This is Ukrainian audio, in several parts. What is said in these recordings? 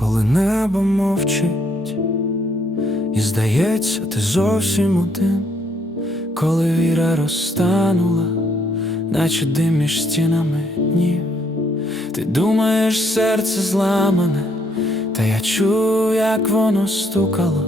коли небо мовчить, і здається, ти зовсім один, коли віра розтанула, наче дим між стінами днів, ти думаєш, серце зламане, та я чую, як воно стукало.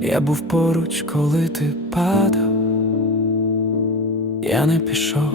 Я був поруч, коли ти падав, я не пішов.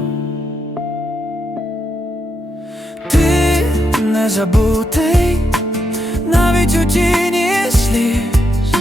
Ти не забутий навіть у тіні сліз.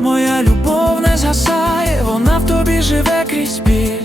Моя любов не згасає, вона в тобі живе крізь біль.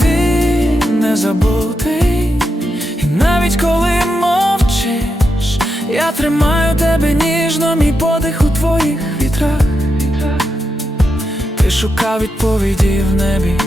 Ти не забутий, і навіть коли мовчиш, я тримаю тебе ніжно, мій подих у твоїх вітрах. Ти шукав відповіді в небі,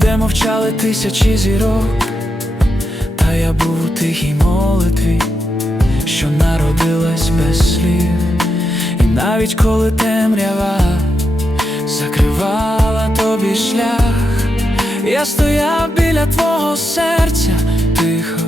де мовчали тисячі зірок. Та я був у тихій молитві, що народилась без слів, і навіть коли темрява закривала тобі шлях, я стояв біля твого серця тихо,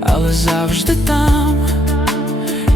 але завжди там.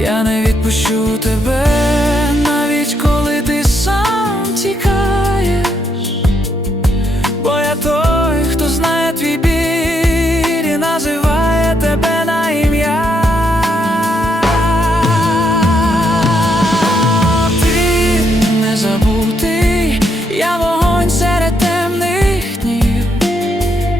Я не відпущу тебе, навіть коли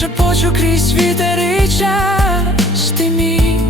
шепочу крізь вітер і час ти мій,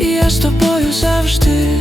і я з тобою завжди.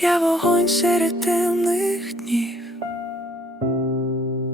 Я вогонь серед темних днів.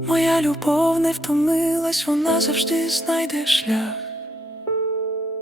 Моя любов не втомилась, вона завжди знайде шлях.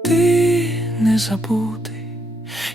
Ти не забутий,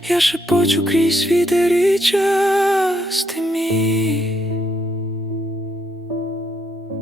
я шепочу крізь вітер і час ти мій.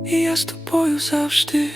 І я з тобою завжди.